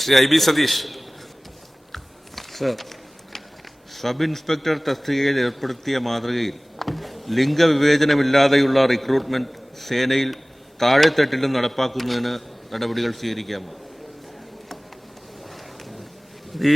Shri I B Satish. Sir sub inspector തസ്തികയിൽ ഏർപ്പെടുത്തിയ മാതൃകയിൽ ലിംഗവിവേചനമില്ലാതെയുള്ള റിക്രൂട്ട്മെന്റ് സേനയിൽ താഴെത്തട്ടിലും നടപ്പാക്കുന്നതിന് നടപടികൾ സ്വീകരിക്കാമോ? ഈ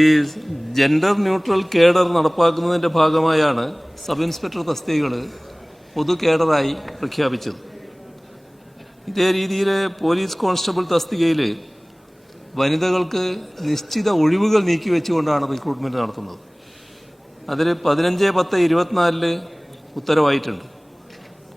ജെൻഡർ ന്യൂട്രൽ കേഡർ നടപ്പാക്കുന്നതിന്റെ ഭാഗമായാണ് സബ് ഇൻസ്പെക്ടർ തസ്തികകൾ പൊതു കേഡറായി പ്രഖ്യാപിച്ചത്. ഇതേ രീതിയിൽ പോലീസ് കോൺസ്റ്റബിൾ തസ്തികയിൽ വനിതകൾക്ക് നിശ്ചിത ഒഴിവുകൾ നീക്കി വെച്ചുകൊണ്ടാണ് റിക്രൂട്ട്മെന്റ് നടത്തുന്നത്. അതിൽ പതിനഞ്ച് പത്ത് ഇരുപത്തിനാലിൽ ഉത്തരവായിട്ടുണ്ട്.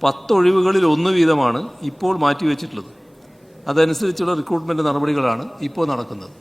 പത്ത് ഒഴിവുകളിൽ ഒന്ന് വീതമാണ് ഇപ്പോൾ മാറ്റിവെച്ചിട്ടുള്ളത്. അതനുസരിച്ചുള്ള റിക്രൂട്ട്മെന്റ് നടപടികളാണ് ഇപ്പോൾ നടക്കുന്നത്.